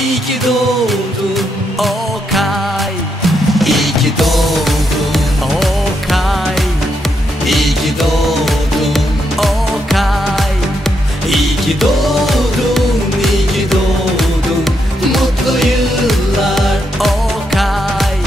İyi ki doğdun Okay. İyi ki doğdun Okay. İyi ki doğdun Okay. İyi ki doğdun iyi ki doğdun. Mutlu yıllar Okay.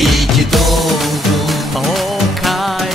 İyi ki doğdun Okay.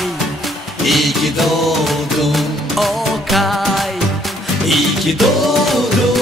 İyi ki doğdun Okay. İyi ki doğdun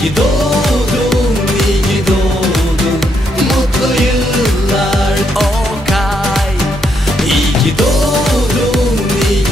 ki doğdum, iyi ki Mutlu yıllar Okay. İyi ki doğdum, iyi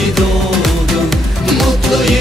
Mutlu